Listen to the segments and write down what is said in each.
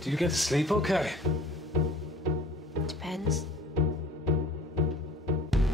Do you get to sleep okay? Depends.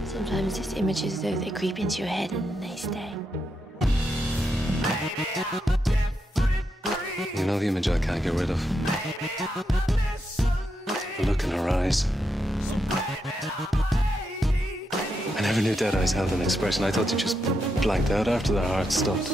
Sometimes these images, though, they creep into your head and they stay. You know the image I can't get rid of? The look in her eyes. I never knew Dead Eyes held an expression. I thought you just blanked out after the heart stopped.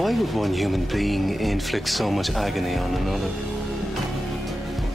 Why would one human being inflict so much agony on another?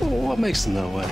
What makes them that way?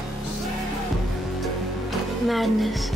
Madness.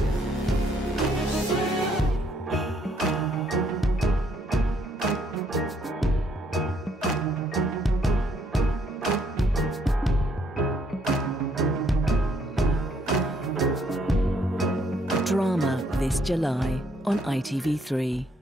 Drama this July on ITV3.